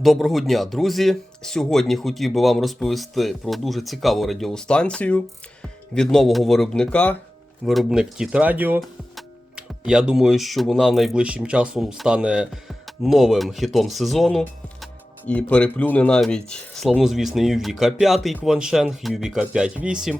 Доброго дня, друзі! Сьогодні хотів би вам розповісти про дуже цікаву радіостанцію від нового виробника, виробник Тіт Радіо. Я думаю, що вона найближчим часом стане новим хітом сезону і переплюне навіть славнозвісний UVK 5 Кваншенг, UVK 5.8.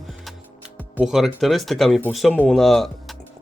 По характеристикам і по всьому вона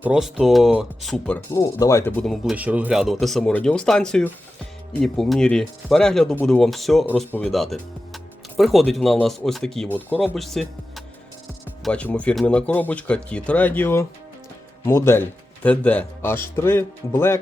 просто супер. Ну, давайте будемо ближче розглядувати саму радіостанцію. І по мірі перегляду буду вам все розповідати. Приходить вона у нас ось такій от коробочці. Бачимо фірміна коробочка TIT Radio. Модель TD-H3 Black.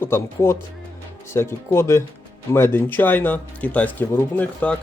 Ну там код, всякі коди. Made in China, китайський виробник, так.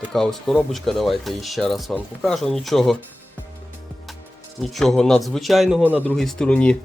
Така ось коробочка. Давайте її ще раз вам покажу. Нічого, нічого надзвичайного на другій стороні.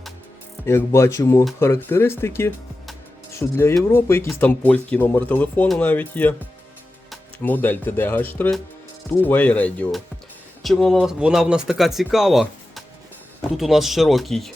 Як бачимо, характеристики що для Європи, якийсь там польський номер телефону навіть є. Модель TDH3 Two-Way Radio. Чим вона, вона в нас така цікава? Тут у нас широкий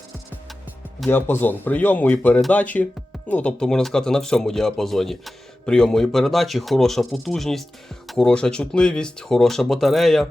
діапазон прийому і передачі. Ну, тобто, можна сказати, на всьому діапазоні прийому і передачі, хороша потужність, хороша чутливість, хороша батарея.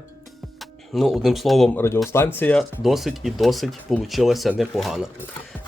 Ну, одним словом, радіостанція досить і досить получилася непогана.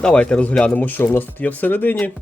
Давайте розглянемо, що в нас тут є всередині.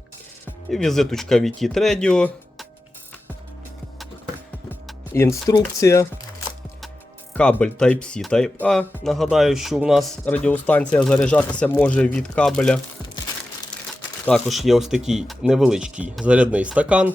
І візиточка від Radio. Інструкція. Кабель Type-C Type-A. Нагадаю, що у нас радіостанція заряджатися може від кабеля. Також є ось такий невеличкий зарядний стакан.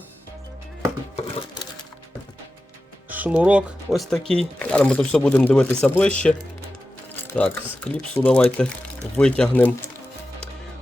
Шнурок ось такий. Зараз ми то все будемо дивитися ближче. Так, з кліпсу давайте витягнемо.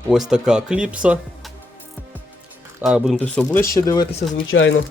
Ось така кліпса. А, будемо тут все ближче дивитися, звичайно.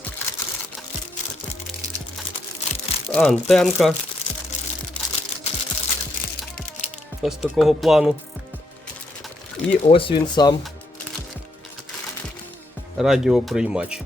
Антенка. Ось такого плану. І ось він сам радіоприймач.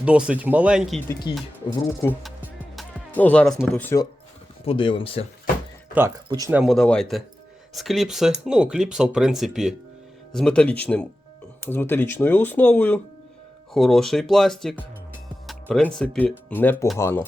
Досить маленький такий в руку. Ну, зараз ми то все подивимося. Так, почнемо давайте з кліпси. Ну, кліпса, в принципі, з металічним з металічною основою. Хороший пластик. В принципі, непогано.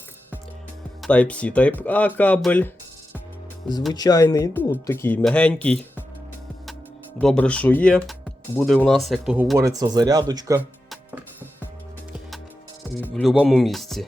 Type-C, Type-A кабель. Звичайний, ну, такий м'ягенький. Добре, що є. Буде у нас, як то говориться, зарядочка в будь-якому місці.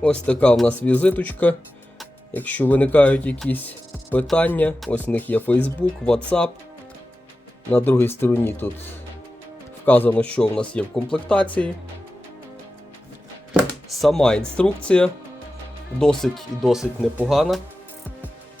Ось така у нас візиточка. Якщо виникають якісь питання, ось у них є Facebook, WhatsApp. На другій стороні тут Вказано, що в нас є в комплектації. Сама інструкція досить і досить непогана.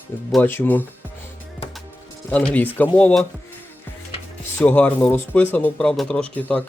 Як бачимо, англійська мова. Все гарно розписано, правда, трошки так.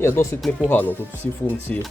Є, досить непогано. Тут всі функції,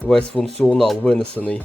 весь функціонал винесений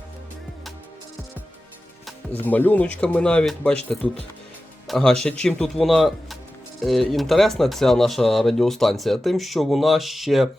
з малюночками навіть. Бачите, тут. Ага, ще чим тут вона інтересна ця наша радіостанція, тим, що вона ще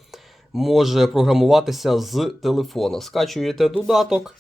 може програмуватися з телефона. Скачуєте додаток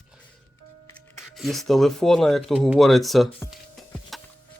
із телефона, як то говориться,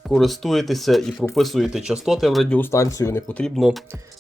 користуєтеся і прописуєте частоти в радіостанцію, не потрібно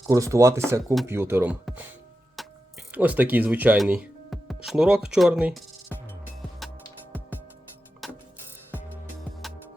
користуватися комп'ютером. Ось такий звичайний шнурок чорний.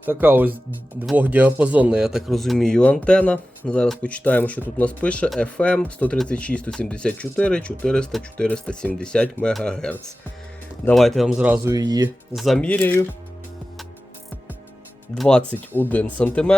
Така ось двохдіапазонна, я так розумію, антена. Зараз почитаємо, що тут у нас пише FM 136 174 400 470 МГц. Давайте я вам зразу її заміряю. 21 см.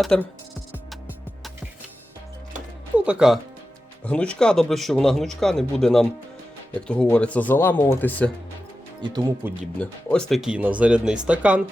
Ну, така гнучка, добре, що вона гнучка, не буде нам, як то говориться, заламуватися і тому подібне. Ось такий у нас зарядний стакан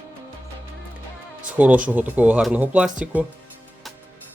з хорошого такого гарного пластику.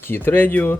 Кіт Radio.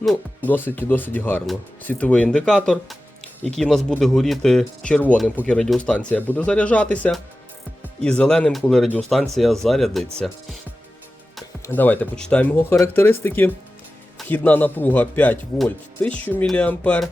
Ну, досить і досить гарно. Світовий індикатор, який у нас буде горіти червоним, поки радіостанція буде заряджатися. І зеленим, коли радіостанція зарядиться. Давайте почитаємо його характеристики. Вхідна напруга 5 вольт 1000 мА.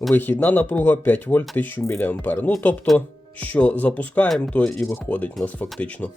Вихідна напруга 5 вольт 1000 мА. Ну, тобто що запускаємо, то і виходить у нас фактично.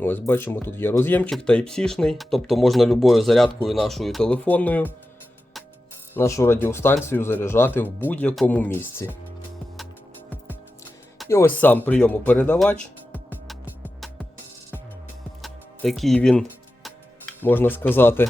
Ось бачимо, тут є роз'ємчик Type-C, тобто можна любою зарядкою нашою телефонною нашу радіостанцію заряджати в будь-якому місці. І ось сам прийомопередавач. Такий він, можна сказати,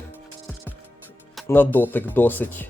на дотик досить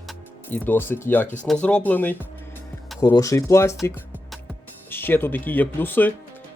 і досить якісно зроблений. Хороший пластик. Ще тут які є плюси.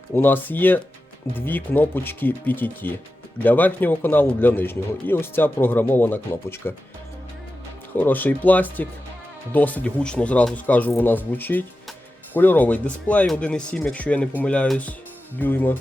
У нас є дві кнопочки PTT для верхнього каналу, для нижнього. І ось ця програмована кнопочка. Хороший пластик, досить гучно, зразу скажу, вона звучить. Кольоровий дисплей 1,7, якщо я не помиляюсь, дюйма.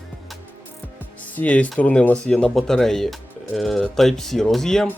З цієї сторони у нас є на батареї е, Type-C роз'єм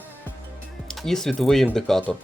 і світовий індикатор,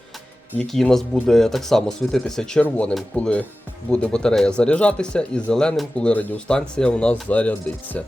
який у нас буде так само світитися червоним, коли буде батарея заряджатися, і зеленим, коли радіостанція у нас зарядиться.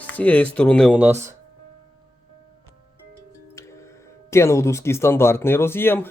З цієї сторони у нас кенвудовський стандартний роз'єм,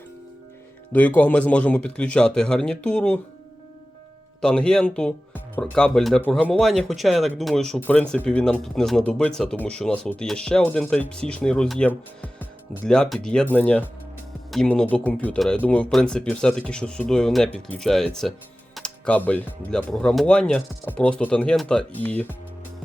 до якого ми зможемо підключати гарнітуру, тангенту, кабель для програмування. Хоча я так думаю, що в принципі він нам тут не знадобиться, тому що у нас от є ще один Type-C-шний роз'єм для під'єднання іменно до комп'ютера. Я думаю, в принципі, все-таки, що сюди не підключається кабель для програмування, а просто тангента і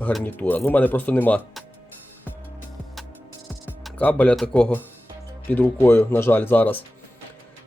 гарнітура. Ну, у мене просто нема кабеля такого під рукою, на жаль, зараз.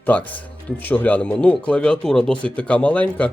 Так, тут що глянемо. Ну, клавіатура досить така маленька,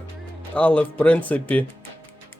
але в принципі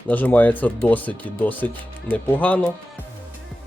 нажимається досить і досить непогано.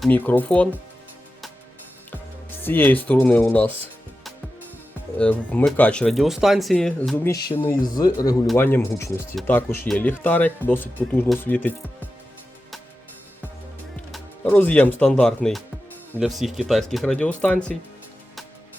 Мікрофон. З цієї сторони у нас вмикач радіостанції, зуміщений з регулюванням гучності. Також є ліхтарик, досить потужно світить. Роз'єм стандартний для всіх китайських радіостанцій.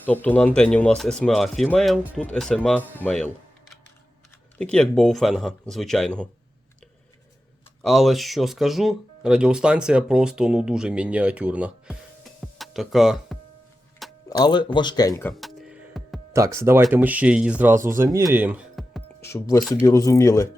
Тобто на антенні у нас SMA Female, тут SMA Male. Такі як Боуфенга звичайного. Але що скажу, радіостанція просто ну, дуже мініатюрна. Така. Але важкенька. Так, давайте ми ще її зразу заміряємо, щоб ви собі розуміли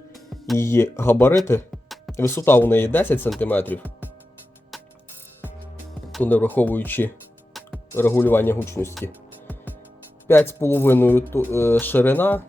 її габарити. Висота у неї 10 см. То не враховуючи регулювання гучності. 5,5 е, ширина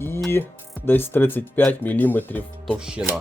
і десь 35 мм товщина.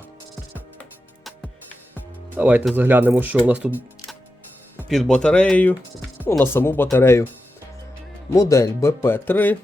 Давайте заглянемо, що у нас тут під батареєю. Ну, на саму батарею. Модель BP3.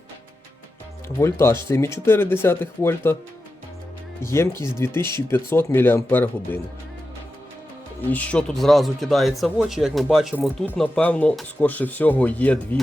Вольтаж 7,4 вольта. Ємкість 2500 мАч. І що тут зразу кидається в очі, як ми бачимо, тут, напевно, скорше всього є дві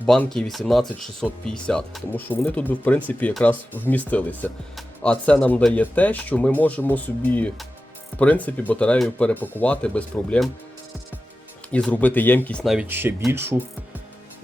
банки 18650, тому що вони тут в принципі, якраз вмістилися. А це нам дає те, що ми можемо собі, в принципі, батарею перепакувати без проблем і зробити ємкість навіть ще більшу.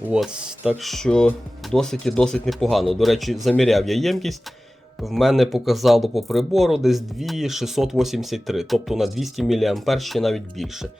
От, так що досить і досить непогано. До речі, заміряв я ємкість. В мене показало по прибору десь 2683, тобто на 200 мА ще навіть більше.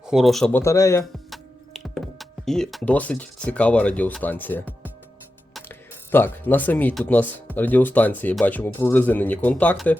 Хороша батарея і досить цікава радіостанція. Так, на самій тут у нас радіостанції бачимо прорезинені контакти.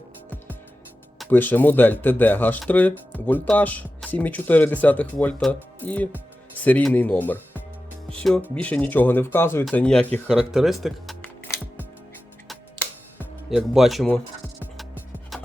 Пише модель TD-H3, вольтаж 7,4 вольта і серійний номер. Все, більше нічого не вказується, ніяких характеристик. Як бачимо,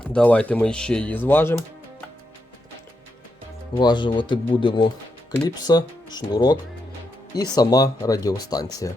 давайте ми ще її зважимо. Важувати будемо кліпса, шнурок і сама радіостанція.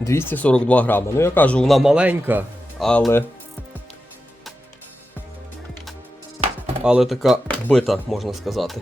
242 грами. Ну я кажу, вона маленька, але. Але така бита, можна сказати.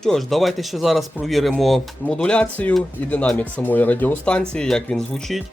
Що ж, давайте ще зараз провіримо модуляцію і динамік самої радіостанції, як він звучить,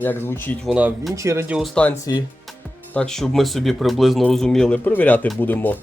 як звучить вона в іншій радіостанції. Так, щоб ми собі приблизно розуміли, перевіряти будемо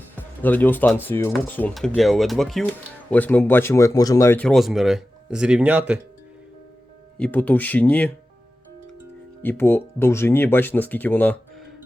з радіостанцією Voxun GEO 2Q. Ось ми бачимо, як можемо навіть розміри зрівняти. І по товщині, і по довжині, бачите, наскільки вона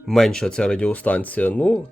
менша ця радіостанція. Ну,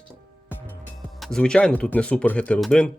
звичайно, тут не GTR 1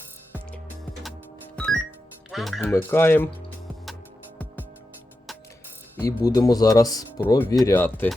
вмикаємо. І будемо зараз провіряти.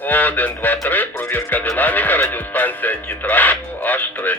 Один, два, три. Провірка динаміка, радіостанція Дітрафіку H3.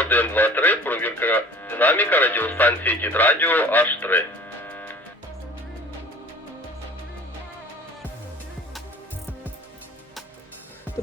Один, два, три. Провірка динаміка радіостанція Дітрадіо H3.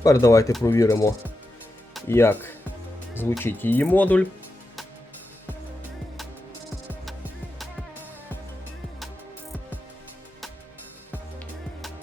Тепер давайте провіримо, як звучить її модуль.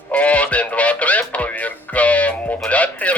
Один, два, три. Провірка модуляції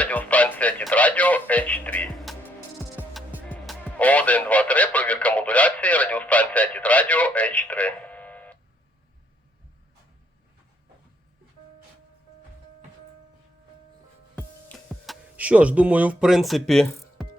Що ж, думаю, в принципі,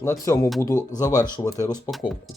на цьому буду завершувати розпаковку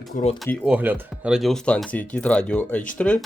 і короткий огляд радіостанції Тітрадіо H3.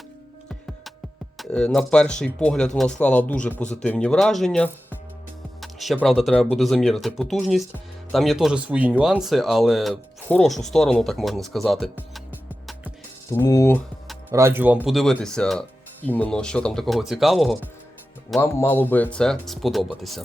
Е, На перший погляд вона склала дуже позитивні враження. Ще, правда, треба буде замірити потужність. Там є теж свої нюанси, але в хорошу сторону, так можна сказати. Тому раджу вам подивитися іменно, що там такого цікавого. Вам мало би це сподобатися.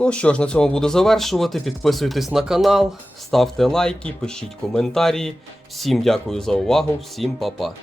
Ну що ж, на цьому буду завершувати. Підписуйтесь на канал, ставте лайки, пишіть коментарі. Всім дякую за увагу, всім па-па.